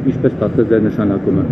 Ինչպես ստացվեց ձեր նշանակումը։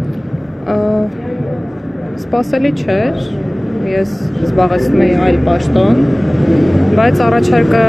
Սպասելի չէր, ես զբաղեցնում էի այլ պաշտոն, բայց առաջարկը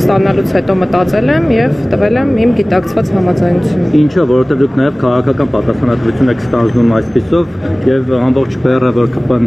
ստանալուց հետո մտածել եմ եւ տվել եմ իմ գիտակցված համաձայնությունը։ Ինչո՞, որովհետեւ դուք նաեւ քաղաքական պատասխանատվություն եք ստանձնում այսպիսով եւ ամբողջ բեռը, որ ԿՊ-ն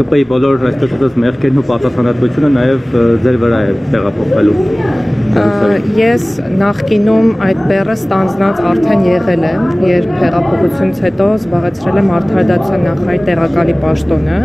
ԿՊ-ի բոլոր այսպես ասած մեղքերն ու պատասխանատվությունը նաեւ ձեր վրա է տեղափոխվելու։ Ես նախկինում այդ բեռը ստանձնած արդեն եղել եմ, երբ հեղափոխությունից հետո զբաղեցրել եմ արդարադատության նախարարի տեղակալի պաշտոնը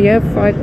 եւ այդ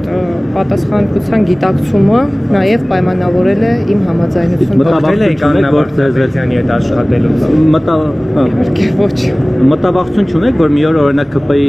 պատասխանատվության գիտակցումը նաեւ պայմանավորել է իմ համաձայնությունը։ Մտավախել եք Աննա Զեզվեցյանի հետ աշխատելուց։ Մտա Իհարկե ոչ։ Մտավախություն չունեք, որ մի օր օրինակ ԿՊ-ի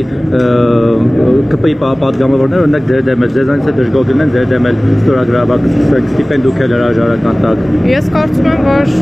ԿՊ-ի պատգամավորները օրինակ ձեր դեմ ձեզանից է դժգոհ լինեն ձեր դեմ ստորագրավակ ստիպեն դուք էլ հրաժարական տակ։ Ես կարծում եմ, որ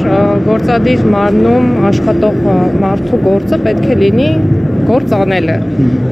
գործադիր մարմնում աշխատող մարդու գործը պետք է լինի գործ անելը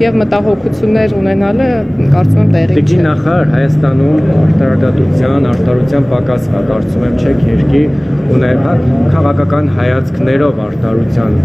եւ մտահոգություններ ունենալը կարծում եմ տեղի չէ։ Դեպի նախարար Հայաստանում արտարադատության, արտարության պակաս կա, կարծում եմ չէ քերքի ու նաեւ հա քաղաքական հայացքներով արտարության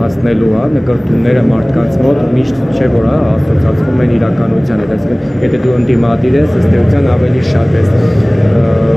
հասնելու հա նկարտումները մարդկանց մոտ միշտ չէ որ հա ասոցացվում են իրականության հետ, այսինքն եթե դու ընդդիմադիր ես, ըստ էության ավելի շատ ես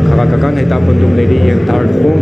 քաղաքական հետապնդումների ենթարկվում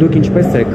դուք ինչպես եք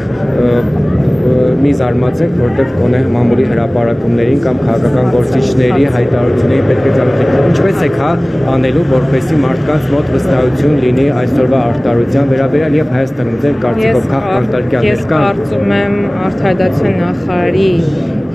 մի զարմացեք, որտեղ կոնե մամուլի հրաապարակումներին կամ քաղաքական գործիչների հայտարարությունների պետք է ծառայել։ Ինչպես եք հա անելու, որպեսզի մարդկանց մոտ վստահություն լինի այսօրվա արտարության վերաբերյալ եւ Հայաստանում ձեր կարծիքով քաղաքարտարկյաններ կան։ Ես կարծում եմ արտահայտության նախարարի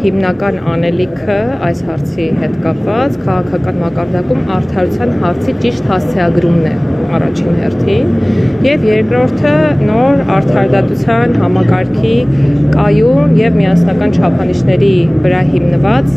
հիմնական անելիքը այս հարցի հետ կապված քաղաքական մակարդակում արդարության հարցի ճիշտ հասցեագրումն է առաջին հերթին եւ երկրորդը նոր արդարադատության համակարգի կայուն եւ միասնական չափանիշների վրա հիմնված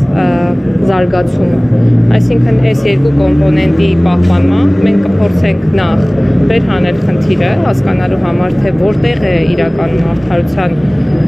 զարգացումը այսինքն այս երկու կոմպոնենտի պահպանմամբ մենք կփորձենք նախ վերհանել խնդիրը հասկանալու համար թե որտեղ է իրականում արդարության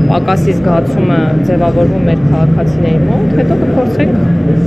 պակասի զգացումը ձևավորվում մեր քաղաքացիների մոտ, հետո կփորձենք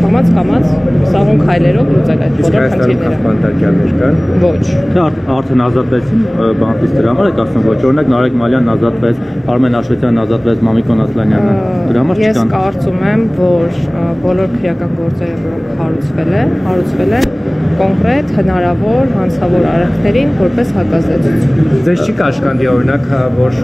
կամած-կամած սաղուն քայլերով լուծել այդ բոլոր խնդիրները։ Բանտարկյաններ կան։ Ոչ։ Թե արդեն ազատվեցին բանտից դրա համար եք ասում ոչ, օրինակ Նարեկ Մալյանն ազատվեց, Արմեն Աշոտյանն ազատվեց, Մամիկոն Ասլանյանը։ Դրա համար չկան։ Ես կարծում եմ, որ բոլոր քրեական գործերը, որոնք հարուցվել են, հարուցվել են կոնկրետ հնարավոր հանցավոր արարքներին որպես հակազդեցություն։ Ձեզ չի կաշկանդի օրինակ, որ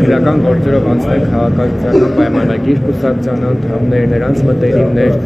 քրեական գործերով անցնեք քաղաքացիական պայմանագիր կուսակցության անդամներ, նրանց մտերիմներ։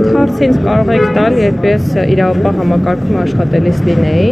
Այդ հարցը ինձ կարող եք տալ, երբ ես իրավապահ համակարգում աշխատելիս լինեի,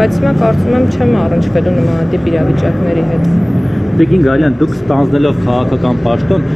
բայց հիմա կարծում եմ չեմ առնչվելու նմանատիպ իրավիճակների հետ։ Տիկին Գալյան, դուք ստանձնելով քաղաքական պաշտոն,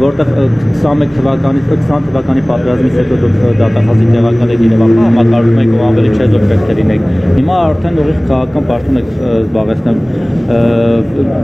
որտեղ 21 թվականից 20 թվականի պատերազմից հետո դուք դատախազի տեղական եք Երևանում, համակարգում եք ու ավելի չէ դուք պետք է լինեք։ Հիմա արդեն ուղիղ քաղաքական պաշտոն եք զբաղեցնում։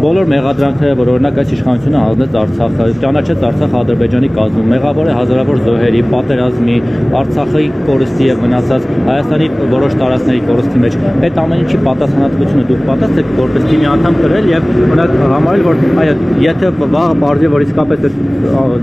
Բոլոր մեղադրանքները, որ օրինակ այս իշխանությունը հանձնեց Արցախը, ճանաչեց Արցախը Ադրբեջանի կազմում, մեղավոր է հազարավոր զոհերի, պատերազմի, Արցախի կորստի եւ մնացած Հայաստանի որոշ տարածքների կորստի մեջ։ Այդ ամեն ինչի պատասխանատվությունը դուք պատասխան եք որպես թիմի անդամ կրել եւ օրինակ համարել, որ այո, եթե վաղը բարձր որ իսկապես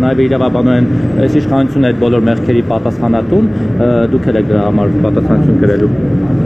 նաև իրավաբանորեն այս իշխանությունը այդ բոլոր մեղքերի պատասխանատուն, դուք եք դրա համար պատասխանատվություն կրելու։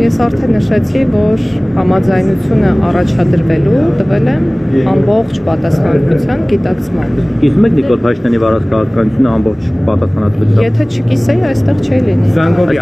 Ես արդեն նշեցի, որ համաձայնությունը առաջադրվելու տվել եմ ամբողջ պատասխանատվության գիտակցման։ Իսկ մեկ Նիկոլ Փաշինյանի վարած քաղաքականությունը ամբողջ պատասխանատվությամբ։ Եթե չկիսեի, այստեղ չէի լինի։ Զանգովի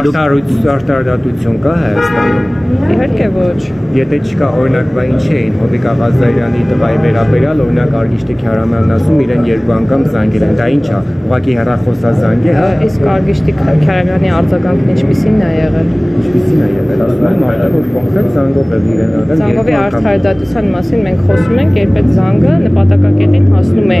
արտարադատություն կա Հայաստանում։ Իհարկե ոչ։ Եթե չկա օրինակ, բա ինչ էին Հոբիկ Աղազարյանի տվայի վերաբերյալ, օրինակ Արգիշտի Քյարամյանն ասում իրեն երկու անգամ զանգել են։ Դա ի՞նչ է։ Ուղղակի հեռախոսազանգ է, հա։ Իսկ Արգիշտի Քյարամյանի արձագանքն ինչպեսին է եղել։ Ինչպեսին է եղել, ասում են մարդը, որ կոնկրետ զանգով է իրեն արել։ Զանգովի արդարադատության մասին մենք խոսում ենք, երբ այդ զանգը նպատակակետին հասնում է։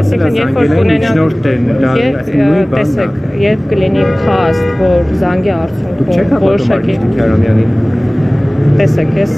Այսինքն երբ որ կունենա տեսեք, երբ կլինի փաստ, որ զանգի արդյունքում որոշակի Քյարամյանին տեսեք, ես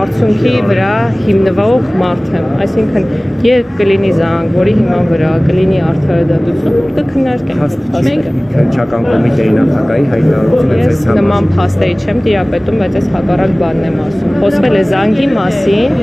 արդյունքի վրա հիմնվող մարդ եմ, այսինքն երբ կլինի զանգ, որի հիման վրա կլինի արդարադատություն, կքննարկենք։ Մենք քննչական կոմիտեի նախագահի հայտարարությունը ես նման փաստերի չեմ դիապետում, բայց ես հակառակ բանն եմ ասում։ Խոսվել է զանգի մասին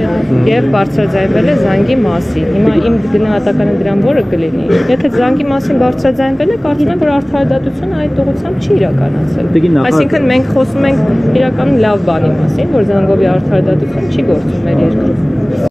եւ բարձրաձայնվել է զանգի մասին։ Հիմա իմ գնահատականը դրան որը կլինի։ Եթե զանգի մասին բարձրաձայնվել է, կարծում եմ, որ արդարադատությունը այդ ուղղությամբ չի իրականացել։ Այսինքն մենք խոսում ենք իրականում լավ բանի մասին, որ զանգովի արդարադատություն չի գործում մեր երկրում։